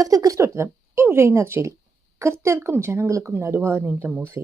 கர்த்தருக்கு ஸ்தோத்திரம். ரெய்னர் நற்செய்தி கர்த்தருக்கும் ஜனங்களுக்கும் நடுவாக நின்ற மோசே.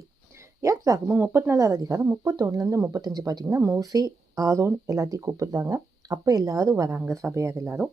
யாத்ராகமும் முப்பத்தி நாலாவது அதிகாரம் முப்பத்தொன்னுலேருந்து முப்பத்தஞ்சு பார்த்தீங்கன்னா மோசே ஆரோன் எல்லாத்தையும் கூப்பிடுறாங்க. அப்போ எல்லாரும் வராங்க சபையார் எல்லாரும்.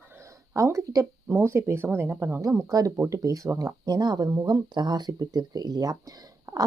அவங்கக்கிட்ட மோசை பேசும்போது என்ன பண்ணுவாங்களா முக்காடு போட்டு பேசுவாங்களாம். ஏன்னா அவர் முகம் பிரகாசிப்பிட்டு இருக்கு இல்லையா?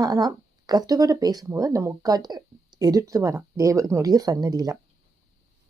ஆனால் கர்த்தரோட பேசும்போது அந்த முக்காட்டை எடுத்து வரான் தேவனுடைய சன்னதியில்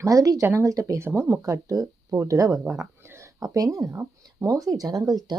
மறுபடியும் ஜனங்கள்கிட்ட பேசும்போது முக்காட்டு போட்டு தான் வருவாராம். அப்போ என்னன்னா மோஸ்ட்லி ஜனங்கள்கிட்ட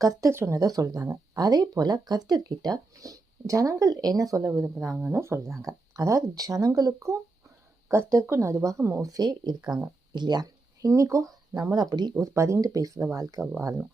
கர்த்தர் சொன்னதை சொல்கிறாங்க அதே போல் கர்த்தர்கிட்ட ஜனங்கள் என்ன சொல்ல விரும்புகிறாங்கன்னு சொல்கிறாங்க அதாவது ஜனங்களுக்கும் கர்த்தருக்கும் நடுவாக மோசே இருக்காங்க இல்லையா? இன்றைக்கும் நம்மளும் அப்படி ஒரு பரிந்து பேசுகிற வாழ்க்கை வாழணும்.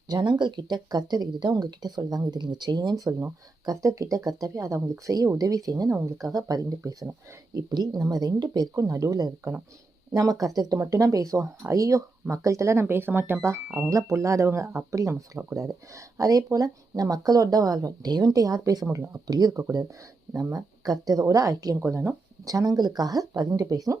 ஜனங்கள் கிட்ட கர்த்தர் இதுதான் உங்ககிட்ட சொல்கிறாங்க இதை நீங்கள் செய்யுங்கன்னு சொல்லணும். கர்த்தர் கிட்ட கர்த்தவே அதை அவங்களுக்கு செய்ய உதவி செய்யுங்கன்னு அவங்களுக்காக பரிந்து பேசணும். இப்படி நம்ம ரெண்டு பேருக்கும் நடுவில் இருக்கணும். நம்ம கர்த்தர்கிட்ட மட்டும்தான் பேசுவோம். ஐயோ மக்கள்கிட்டலாம் நான் பேச மாட்டேன்ப்பா அவங்களாம் பொல்லாதவங்க அப்படி நம்ம சொல்லக்கூடாது. அதே போல் நான் மக்களோட தான் வாழ்வேன். தேவன்கிட்ட யார் பேச முடியும்? அப்படியும் இருக்கக்கூடாது. நம்ம கர்த்தரோட ஐக்கியம் கொள்ளணும். ஜனங்களுக்காக பகிர்ந்து பேசணும்.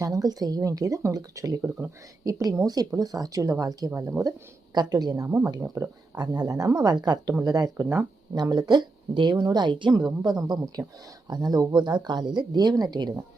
ஜனங்கள் செய்ய வேண்டியதை உங்களுக்கு சொல்லிக் கொடுக்கணும். இப்படி மோசை போல சாட்சியுள்ள வாழ்க்கையை வாழும்போது கர்த்தருடைய நாமம் மகிமைப்படும். அதனால் நம்ம வாழ்க்கை அர்த்தமுள்ளதாக இருக்குன்னா நம்மளுக்கு தேவனோட ஐக்கியம் ரொம்ப ரொம்ப முக்கியம். அதனால் ஒவ்வொரு நாள் காலையில் தேவனை தேடுவேன்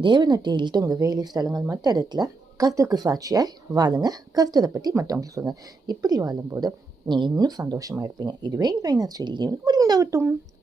தேவனை தேடிட்டு உங்கள் வேலை ஸ்தலங்கள் மற்ற இடத்துல கருத்துக்கு சாட்சியாய் வாழுங்க. கருத்தரை பற்றி மற்றவங்களுக்கு சொல்லுங்கள் இப்படி வாழும்போது நீங்கள் இன்னும் சந்தோஷமாக இருப்பீங்க. இதுவே இன்றைய செய்தியும்